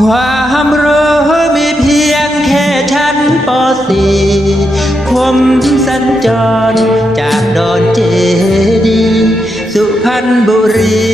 ความรู้มีเพียงแค่ชั้นปสี่ผมสัญจรจากดอนเจดียสุพรรณบุรี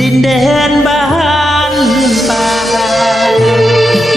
ดินแดนบ้านป่า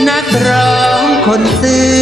นักร้องคนซื่อ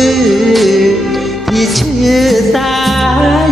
ที่ชื่อสา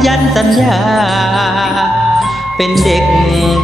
ยันสัญญา เป็นเด็ก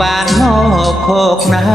บ้านนอกโคกนา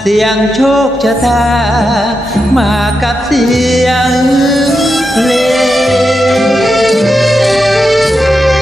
เสียงโชคชะตา มากับเสียงเพลง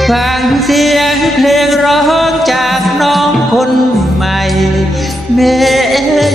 ฟังเสียงเพลงร้องจากน้องคนใหม่แม้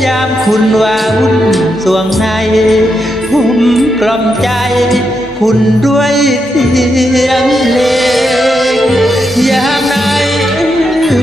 ยามคุณว่าวุ่นสวงในผมกล่อมใจ คุณด้วยเสียงเพลง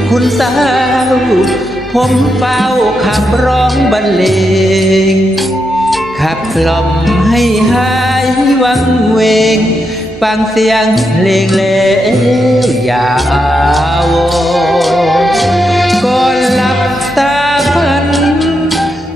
คุณเศร้าผมเฝ้าขับร้องบรรเลง ขับกล่อมให้หายวังเวง ฟังเสียงเพลงแล้วอย่าวก่อนหลับตาฝัน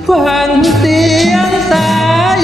ฟังเสียงสา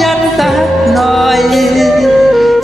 ยันสักหน่อย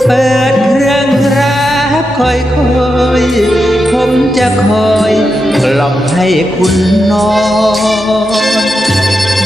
เปิดเครื่องรับคอยคอยๆ ผมจะคอยกล่อมให้คุณนอน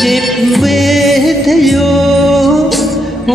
หยิบวิทยุ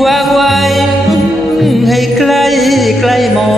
วางไว้ให้ใกล้ใกล้หมอ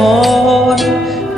น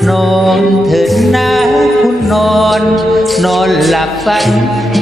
นอนเถิดนะคุณนอน นอนหลับฝัน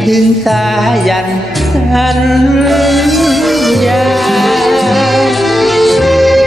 ถึงสายันสัญญา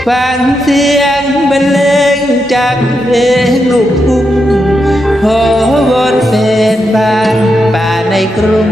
ฟังเสียงบรรเลงจากเพลงลูกทุ่ง ขอวอนแฟนบ้านป่าในกรุง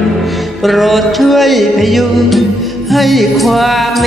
โปรดช่วยพยุง ให้ความเม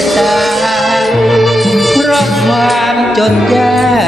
ตตา เพราะความจนยา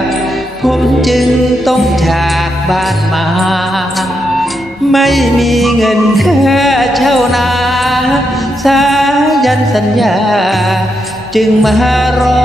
กผมจึงต้องจากบ้านมา ไม่มีเงินค่าเช่านาสายันสัญญา จึงมารอ